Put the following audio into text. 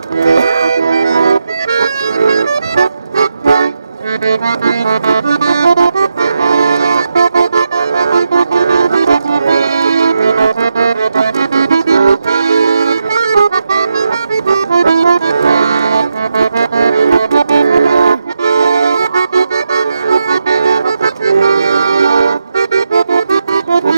chato.